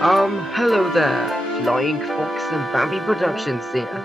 Um, hello there, Flying Fox and Bambi Productions here.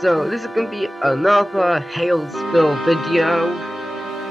So, this is gonna be another Halesville video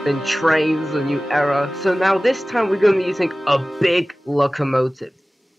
in Trainz, a new era. So now this time we're gonna be using a big locomotive.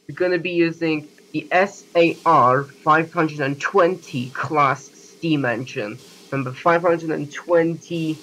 We're gonna be using the SAR 520 class steam engine. Number 520,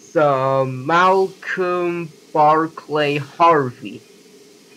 so Malcolm Barclay Harvey.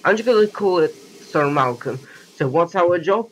I'm just gonna call it Sir Malcolm. So what's our job?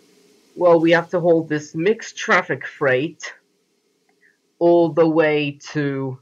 Well, we have to hold this mixed traffic freight all the way to,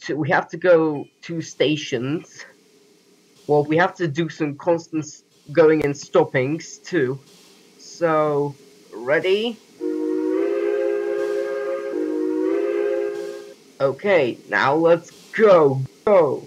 to we have to go to stations. Well, we have to do some constant going and stoppings too. So, ready? Okay, now let's go, go!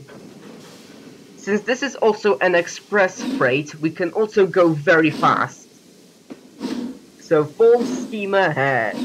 Since this is also an express freight, we can also go very fast. So full steam ahead.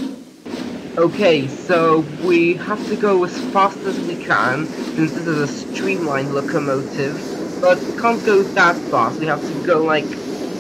Okay, so we have to go as fast as we can, since this is a streamlined locomotive, but we can't go that fast, we have to go like,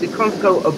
we can't go up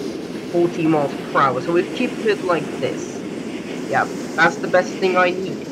40 miles per hour, so we keep it like this. Yeah, that's the best thing I need.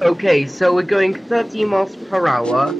Okay, so we're going 30 miles per hour,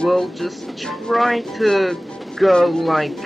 we'll just try to go like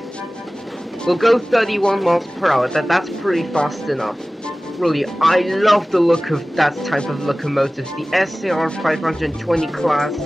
we'll go 31 miles per hour that that's pretty fast enough. Really I love the look of that type of locomotives the SAR 520 class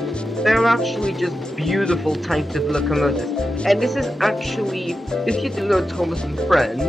they're actually just beautiful types of locomotives. And this is actually if you do know Thomas and Friends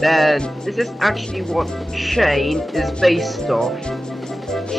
then this is actually what Shane is based off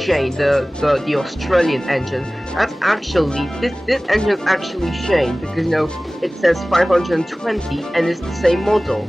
Shane, the, the, the Australian engine, that's actually, this, this engine is actually Shane, because, you know, it says 520, and it's the same model.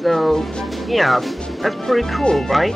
So, yeah, that's pretty cool, right?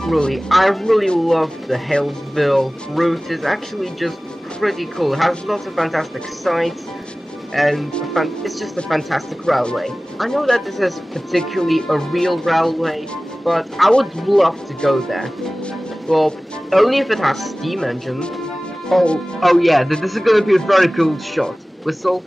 Really, I really love the Halesville route, it's actually just pretty cool. It has lots of fantastic sights, and it's just a fantastic railway. I know that this is particularly a real railway, but I would love to go there. Well, only if it has steam engine. Oh, oh yeah, this is gonna be a very cool shot. Whistle.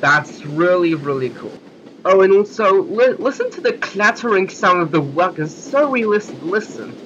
That's really, really cool. Oh, and also, li listen to the clattering sound of the wagons. So realistic. Listen.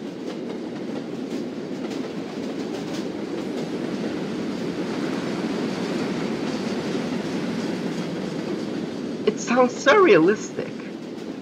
It sounds so realistic.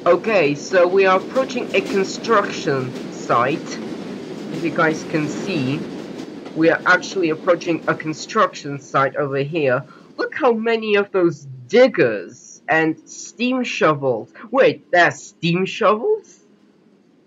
Okay, so we are approaching a construction site. As you guys can see, we are actually approaching a construction site over here. Look how many of those diggers and steam shovels. Wait, there are steam shovels?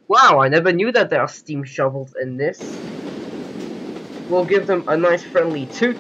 Wow, I never knew that there are steam shovels in this. We'll give them a nice friendly toot.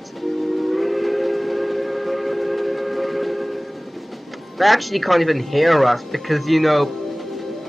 They actually can't even hear us because, you know,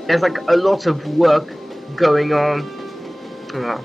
there's like a lot of work going on. Ah.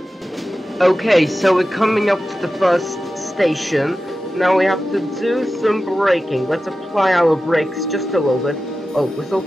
Okay, so we're coming up to the first station. Now we have to do some braking. Let's apply our brakes just a little bit. Oh, whistle.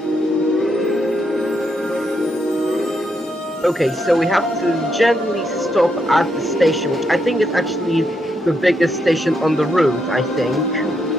Okay, so we have to gently stop at the station, which I think is actually the biggest station on the route, I think.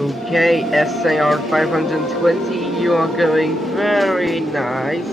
Okay, SAR 520, you are going very nice.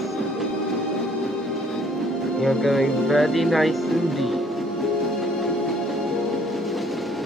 You're going very nice indeed.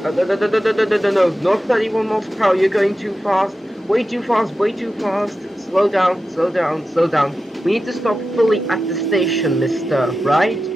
Uh, no, no, no, no, no, no, no, no, not 31 miles per hour, you're going too fast. Way too fast, way too fast. Slow down, slow down, slow down. We need to stop fully at the station, mister, right?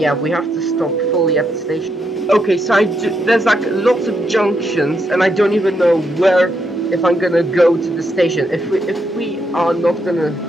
Yeah, we have to stop fully at the station. Okay, so I do, there's like lots of junctions, and I don't even know where if I'm gonna go to the station. If we if we are not gonna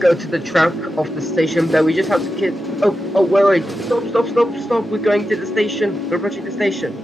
go to the track of the station, then we just have to get. Oh oh wait wait stop stop stop stop. We're going to the station. We're approaching the station,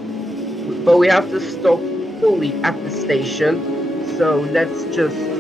but we have to stop fully at the station. So let's just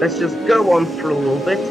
let's just go on for a little bit.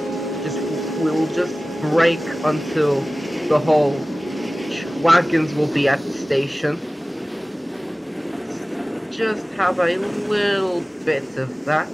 Just we'll just break until the whole wagons will be at the station. Just have a little bit of that.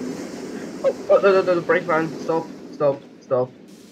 Oh, oh no, no, no, the brake man. Stop, stop, stop,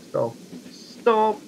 stop, stop.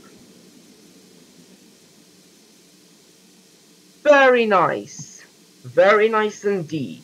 very nice. Very nice indeed.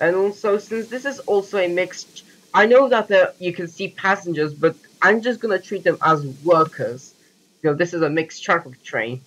And also, since this is also a mixed... I know that there, you can see passengers, but I'm just gonna treat them as workers. Know, this is a mixed traffic train.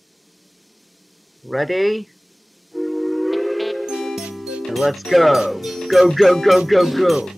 Ready? And let's go. Go, go, go, go, go.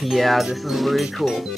Yeah, this is really cool.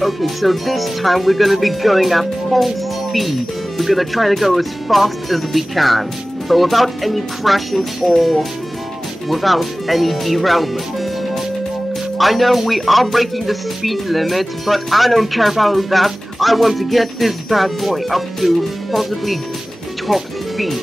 Okay, so this time we're gonna be going at full speed. We're gonna try to go as fast as we can, but without any crashing or without any derailment. I know we are breaking the speed limit, but I don't care about that. I want to get this bad boy up to possibly top speed.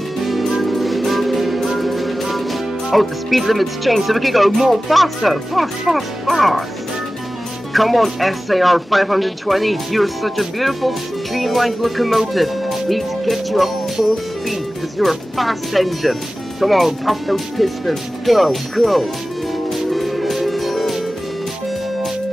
Oh, the speed limit's changed, so we can go more faster! Fast, fast, fast! Come on, SAR 520, you're such a beautiful, streamlined locomotive. Need to get you up to full speed, because you're a fast engine. Come on, pop those pistons. Go, go!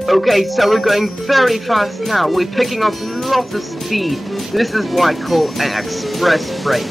Okay, so we're going very fast now. We're picking up lots of speed. This is what I call an express freight.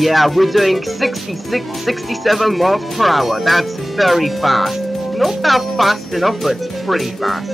Yeah, we're doing 66, 67 miles per hour. That's very fast. Not that fast enough, but it's pretty fast.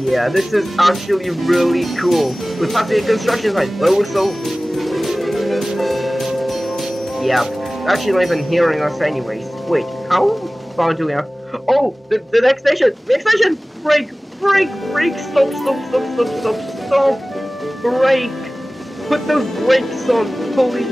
Yeah, this is actually really cool. We're passing a construction site. Low whistle. Yeah, actually not even hearing us anyways. Wait, how far do we have? Oh, the, the next station! The Next station! Brake! Brake! Brake! Stop! Stop! Stop! Stop! Stop! Stop! Brake! Put those brakes on, please!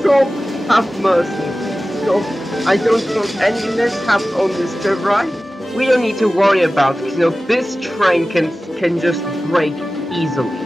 Stop! Have mercy! Stop! I don't want any mishaps on this trip, right? We don't need to worry about because you know this train can can just break easily.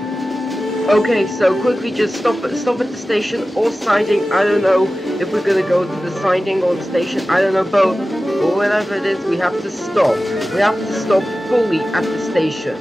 Okay, so quickly just stop stop at the station or siding. I don't know if we're gonna go to the siding or the station. I don't know both. Or whatever it is, we have to stop. We have to stop fully at the station.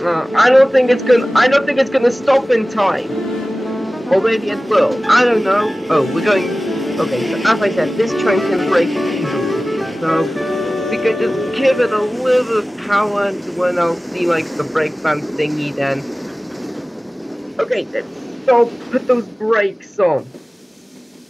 Uh, I don't think it's gonna. I don't think it's gonna stop in time. Or maybe it will. I don't know. Oh, we're going. Okay, so as I said, this train can break easily. So could just give it a little power to when I'll see like the brake band thingy. Then. Okay, stop. Put those brakes on.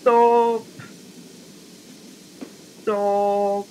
Stop. Stop.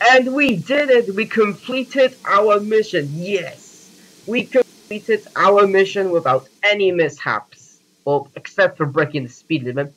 And we did it! We completed our mission! Yes! We completed our mission without any mishaps. Well, except for breaking the speed limit.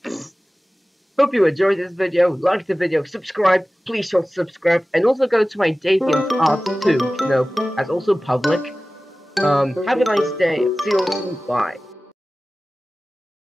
Hope you enjoyed this video, like the video, subscribe, please show subscribe, and also go to my Deviant Art too, you know, as also public. Um, have a nice day, see you soon, bye.